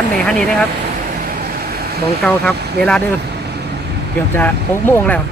านแม่ฮันนี่นะครับมองเก่าครับ เวลาเดิมเกือบจะหกโมงแล้ว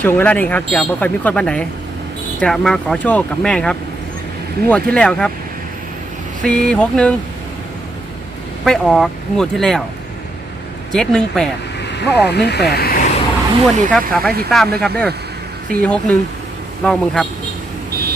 ช่วงเวลานี้ครับจะบ่ค่อยมีคนบ้านไหน จะมาขอโชคกับแม่ครับ งวดที่แล้วครับสี่หกหนึ่งไปออกงวดที่แล้วเจ็ดหนึ่งแปดมาออกหนึ่งแปดงวดนี้ครับสาไปติดตามด้วยครับเด้อสี่หกหนึ่งลองมึงครับ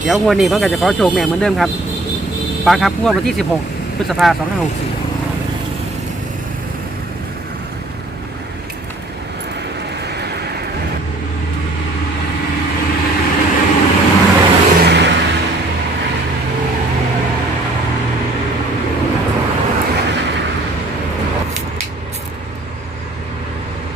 เดี๋ยวงวดนี้เพิ่งก็จะขอโชคแม่เหมือนเดิมครับปาครับงวดวันที่สิบหก พฤษภาสองห้าหกสี่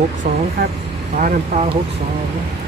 หกสองครับปลาน้ำปลาหกสอง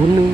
ศูนย์หนึ่ง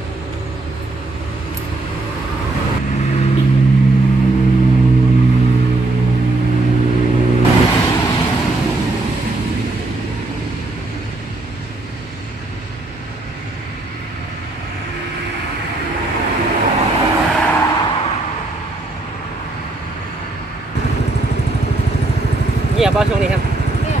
เงีย บป่ะช่วงนี้ครับเนี่ย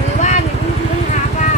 มือว่างเนี่ยเพิ่งเพิ่งหาว่า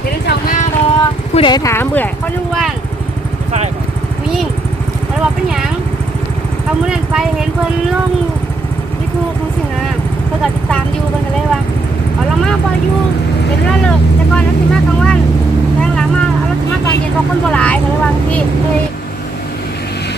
เป็นเจ้ามารอผู้ใดถามเบื่อเขานึกว่างใช่ครับผู้หญิงแล้วว่าเป็นหยังเขาเมื่อนั้นไปเห็นเพิ่นลงยูทูบของสิ่งนั้นน่ะเพิ่นก็ติดตามอยู่เพิ่นก็เลยว่าเอาละมาพออยู่เป็นเวลาเลิกแต่ก่อนเราสิมากลางวันแรงหลังมาเอาเราสิมาตอนเย็นเพราะคนบ่หลายเขาเลยว่าที่เลย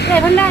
เลยเพิ่นได้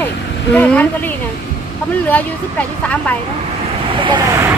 ได้พันกว่าลีเนี่ยเพราะมันเหลืออยู่สิบแปดสิบสามใบเนาะเพิ่นก็ได้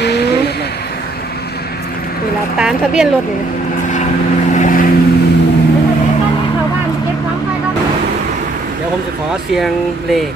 อืมเวลาตามทะเบียนรถนี่เดี๋ยวผมจะขอเสียงเลข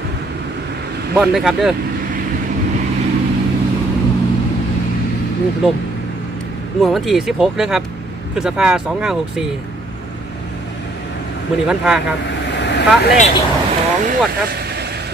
บอลด้วยครับเด้อนี่ลมงวดวันที่ 16ด้วยครับพฤษภา2564มือนี้วันพาครับพระแรกของงวดครับ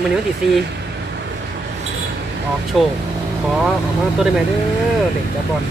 มือนี้วันที่4ออกโชว์ ขอออกมาตัวได้ไหมเด้อเด็กจับบอล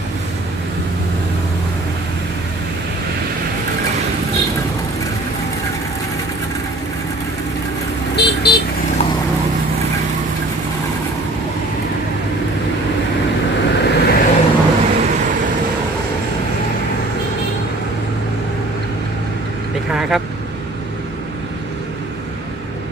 เด็กหาครับ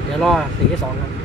เดี๋ยวรอสีที่สองครับ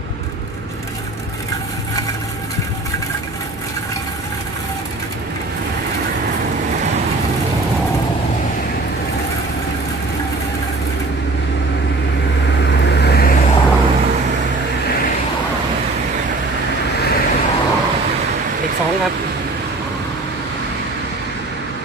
สองครับ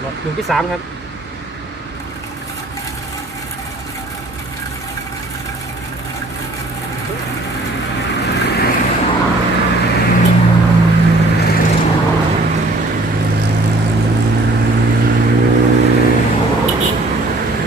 หลอดลูที่สามครับ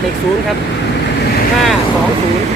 เลขศูนย์ครับห้าสองศูนย์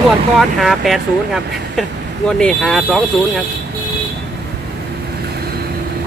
งวดก้อนหาแปดศูนย์ครับงวดนี้หาสองศูนย์ครับ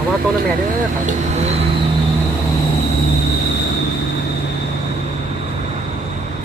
เอามาต้นแม่เด้อครับ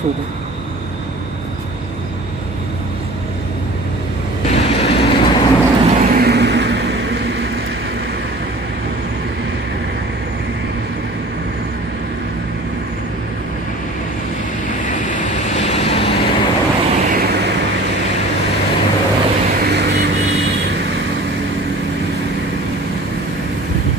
ถูก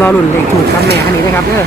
รอรุ่นเลขถูกกับแม่คันนี้นะครับเด้อ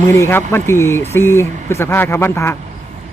มือนี้ครับวันที่4พฤษภาครับวันพระ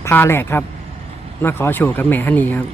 พาแหลกครับมาขอโชว์กับแม่ฮันนี่ครับ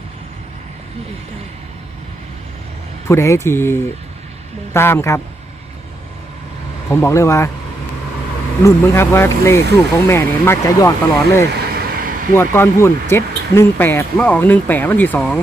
ผู้ใดที่ตามครับ ผมบอกเลยว่ารุ่นมึงครับว่าเลขทูกของแม่เนี่ยมักจะย้อนตลอดเลยงวดก่อนพูนเจ็ดหนึ่งแปดมาออกหนึ่งแปดวันที่สอง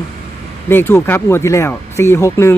เลขทูบครับงวดที่แล้วสี่หกหนึ่ง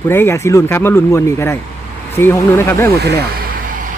ผู้ใดอยากสีรุ่นครับมารุ่นงวดนี้ก็ได้ สี่หกหนึ่งนะครับได้งวดที่แล้ว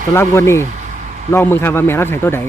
สำหรับวดนี้ลองมึงครับว่าแม่รับใส่ตัวใด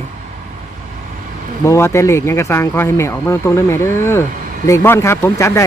บอกว่าแต่เลขยังกระซังขอให้แม่ออกมาตรงๆด้วยแม่เด้อเหลขบอนครับ ผมจับได้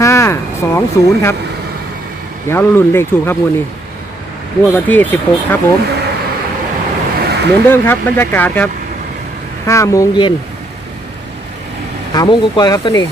ห้าสองศูนย์ครับ เดี๋ยวเราลุ้นเลขถูกครับวดนี้งวดวันที่สิบหกครับผม เหมือนเดิมครับบรรยากาศครับห้าโมงเย็นหาโมงกว่าครับตัวนี้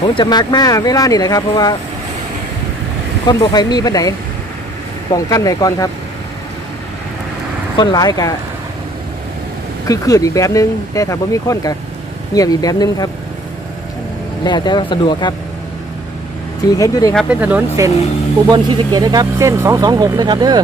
ผมจะมากมาเวลานี่แหละครับ เพราะว่าคนบ่ค่อยมีปันได ป้องกันไว้ก่อนครับ คนร้ายกะคือขืดอีกแบบนึง แต่ถ้าบ่มีคนกะเงียบอีกแบบนึงครับ แล้วแต่สะดวกครับที่เห็นอยู่นี่ครับ เป็นถนนเส้นอุบลที่สะเกตนะครับ เส้น 226เลยครับเด้อ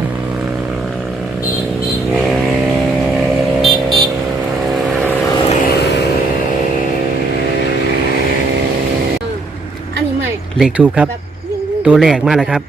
อันนี้ใหม่เลขถูกครับแบบยิ่งๆตัวแรกมาแล้วครับ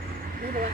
นี่เลย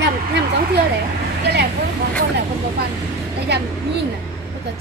ย่ำย่ำสองเทือเลยเทือแรกคนของคนแหละคนตัวฟันแต่ย่ำยิ่งน่ะก็จะ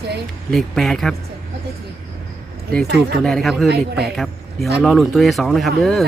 เลขแปดครับ เลขถูกตัวแรกนะครับคือเลขแปดครับ เดี๋ยวรอหลุนตัวเลขสองนะครับเด้อ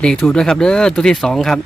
เลขถูกด้วยครับเด้อตัวที่สองครับ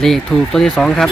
เลขถูกตัวที่สองครับ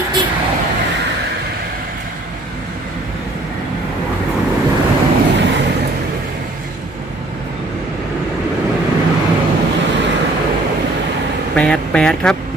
แปดแปดครับ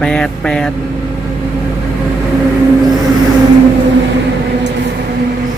แปดแปด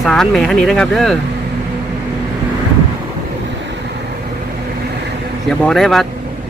สารแหม่ฮันนี้นะครับเด้ออย่าบอกได้ว่า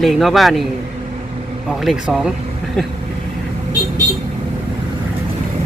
เลขนอกบ้านนี่ ออกเลขสอง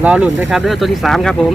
รอหลุนนะครับเด้อตัวที่สามครับผม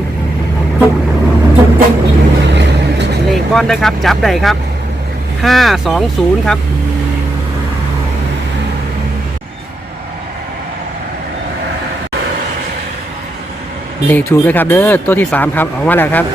เลขก้อนนะครับ จับได้ครับห้าสองศูนย์ครับ เลขถูกด้วยครับเด้อตัวที่สามครับออกมาแล้วครับ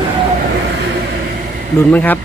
หลุนมั้งครับ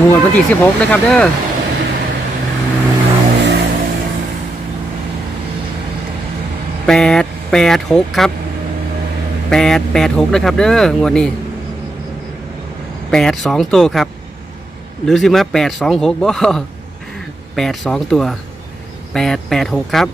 งวดวันที่สิบหกนะครับเด้อแปดแปดหกครับแปดแปดหกนะครับ เด้องวดนี้แปดสองตัวครับ หรือสิมาแปดสองหกบ่แปดสองตัวแปดแปดหกครับ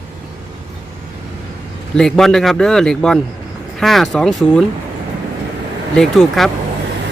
เหล็กบอลนะครับเด้อเหล็กบอลห้าสองศูนย์เหล็กถูกครับ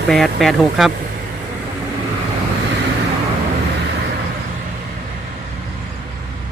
แปดแปดหกครับ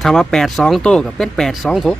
ถ้าว่าแปดสองโต้กับเป็นแปดสองหก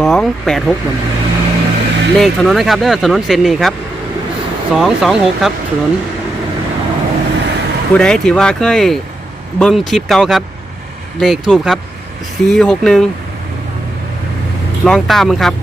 สองแปดหกบนเลขถนนนะครับเด้อถนนเซนนี่ครับสองสองหกครับถนนผู้ใดที่ว่าเคยเบิ้งคลิปเก่าครับ เลขถูกครับสี่หกหนึ่ง ลองตามมึงครับ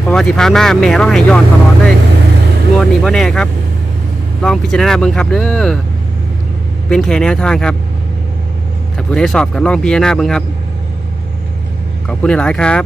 เพราะว่าที่ผ่านมาแม่ต้องให้ย้อนตลอดเลยงวดนี้บ่แน่ครับ ลองพิจารณาเบิ่งครับ เด้อเป็นแค่แนวทางครับ ถ้าผู้ใดสอบก็ลองพิจารณาเบิ่งครับขอบคุณหลายครับ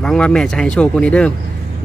หวังว่าแม่จะให้โชคคุณนี้เดิม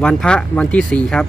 วันพระวันที่สี่ครับ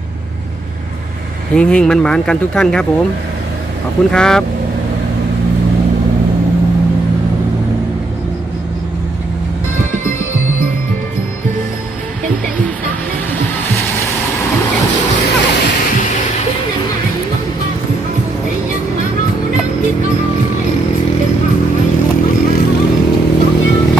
เฮงๆมันๆกันทุกท่านครับผม ขอบคุณครับ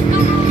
Thank you.